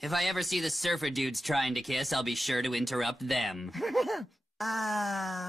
If I ever see the surfer dudes trying to kiss, I'll be sure to interrupt them. Ah.